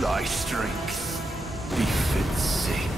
Thy strength befits thee.